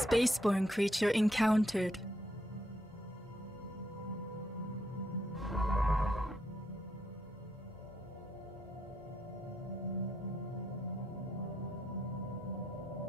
Spaceborne creature encountered.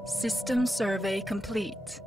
System survey complete.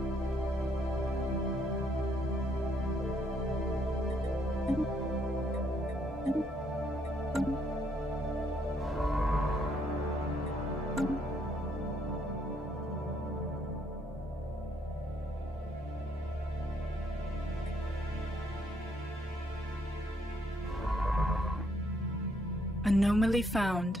Anomaly found.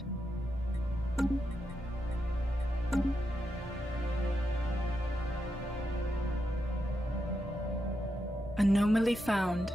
Anomaly found.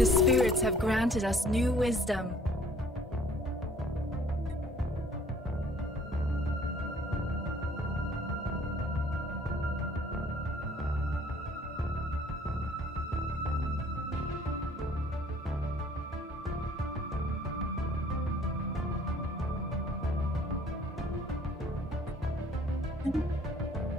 The spirits have granted us new wisdom.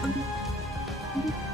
Thank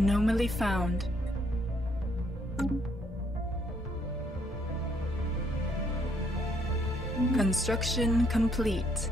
Anomaly found. Construction complete.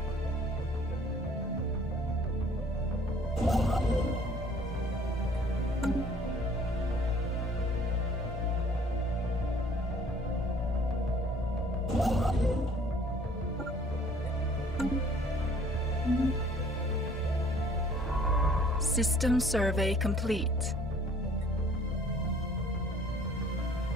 System survey complete.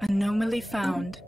Anomaly found.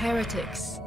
Heretics.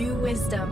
New wisdom.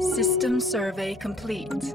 System survey complete.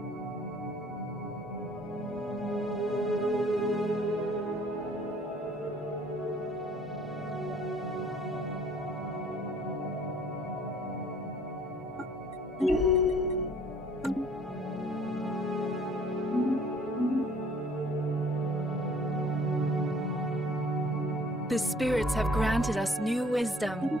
Have granted us new wisdom.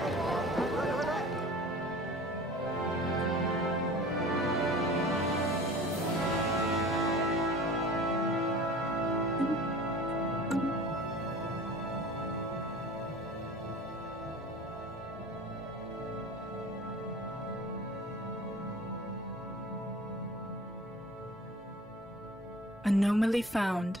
Anomaly found.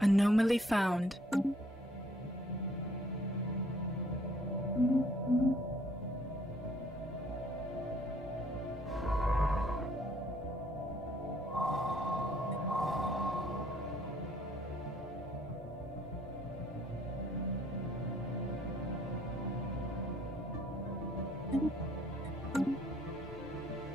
Anomaly found.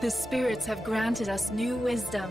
The spirits have granted us new wisdom.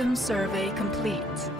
System survey complete.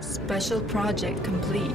Special project complete.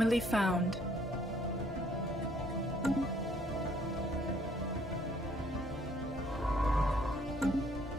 Anomaly found.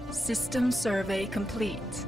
System survey complete.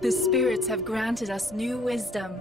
The spirits have granted us new wisdom.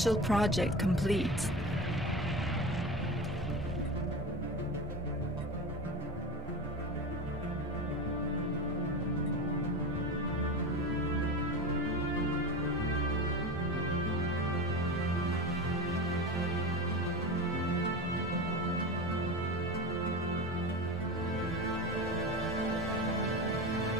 Special project complete.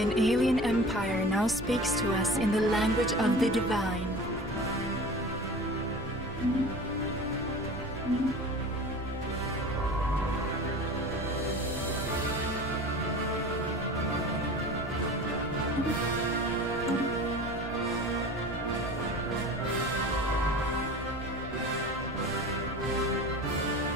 An alien empire now speaks to us in the language of the divine.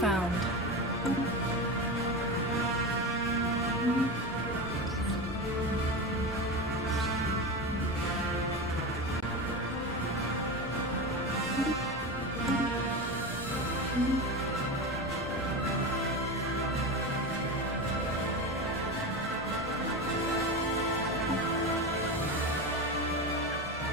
Found.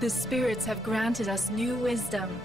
The spirits have granted us new wisdom.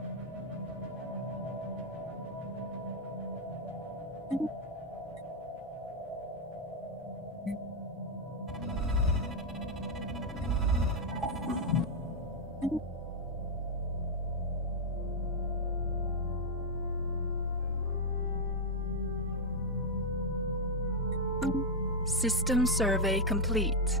System survey complete.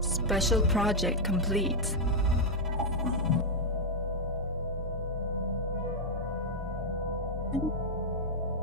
Special project complete.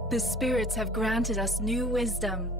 The spirits have granted us new wisdom.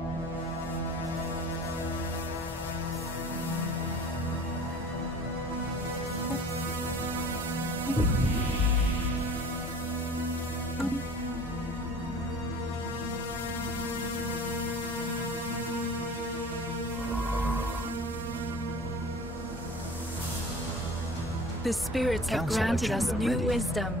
The spirits have granted us new wisdom.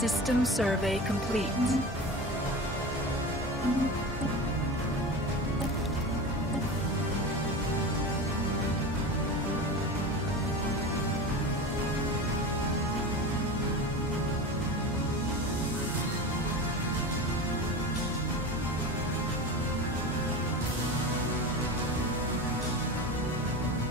System survey complete.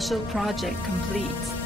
Special project complete.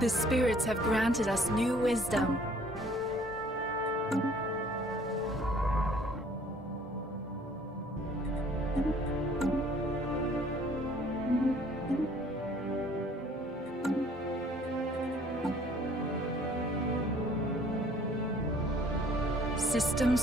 The spirits have granted us new wisdom.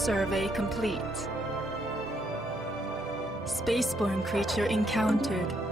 Survey complete. Spaceborne creature encountered.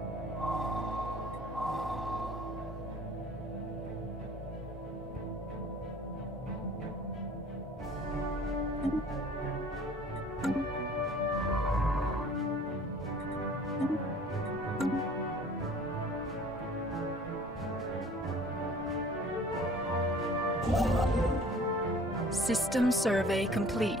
System survey complete.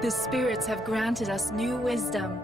The spirits have granted us new wisdom.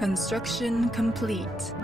Construction complete.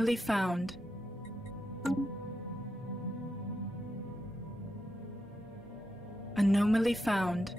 Anomaly found. Anomaly found.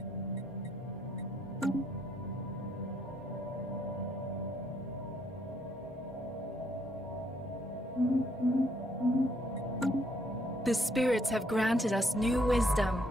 The spirits have granted us new wisdom.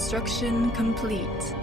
Construction complete.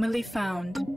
Anomaly found.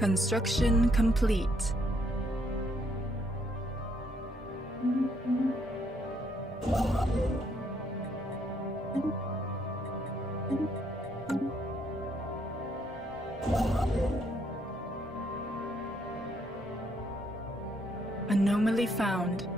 Construction complete. Anomaly found.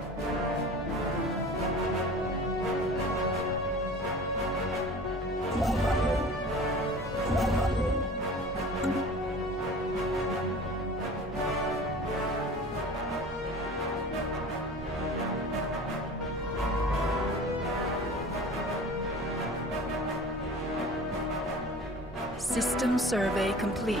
System survey complete.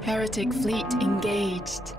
Heretic fleet engaged.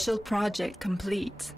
Special project complete.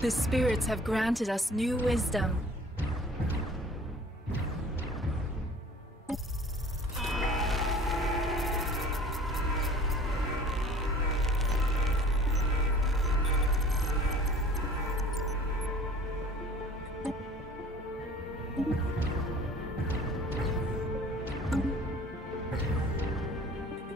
The spirits have granted us new wisdom.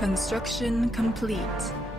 Construction complete.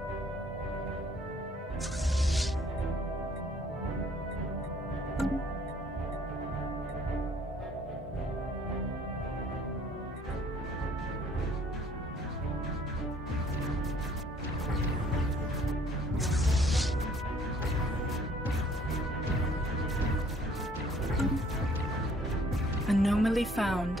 Anomaly found.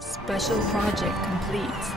Special project complete.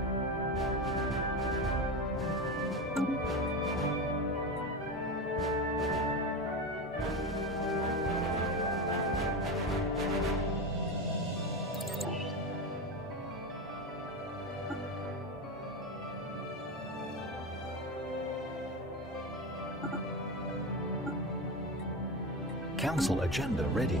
Council agenda ready.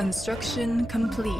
Construction complete.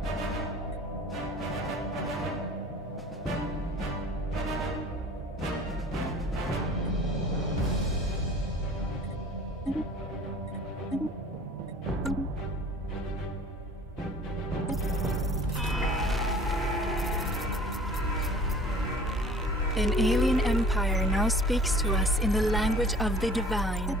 An alien empire now speaks to us in the language of the divine.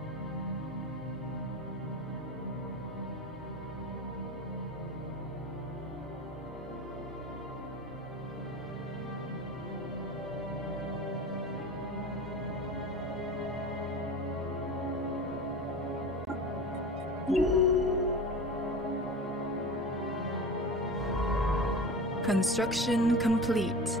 Construction complete.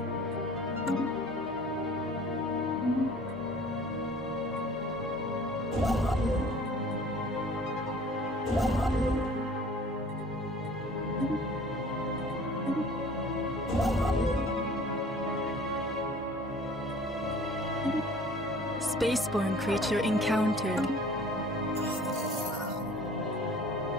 Spaceborne creature encountered.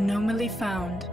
Anomaly found.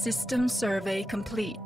System survey complete.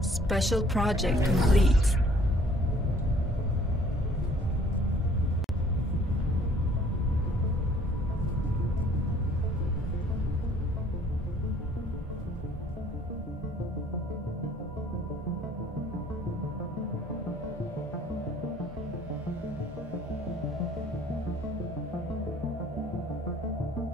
Special project complete.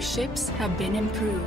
Ships have been improved.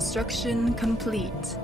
Construction complete.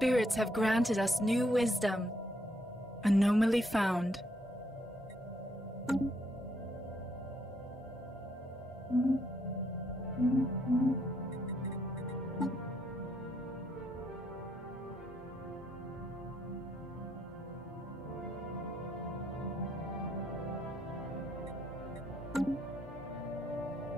Spirits have granted us new wisdom. Anomaly found.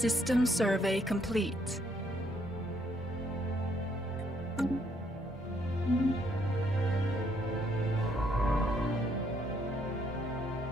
System survey complete.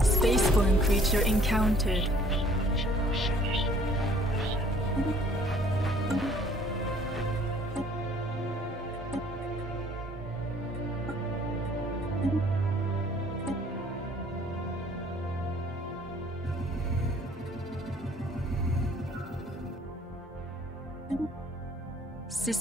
Spaceborne creature encountered.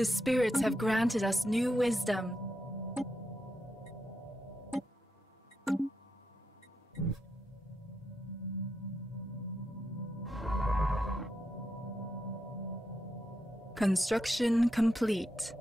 The spirits have granted us new wisdom. Construction complete.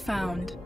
Found.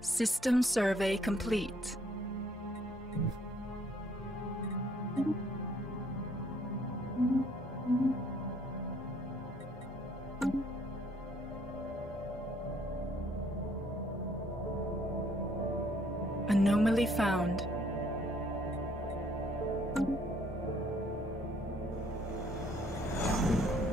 System survey complete.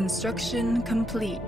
Construction complete.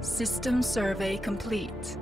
System survey complete.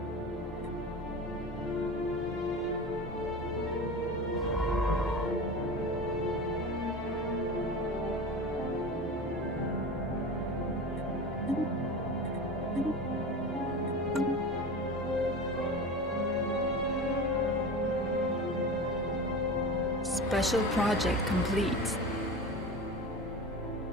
Special project complete.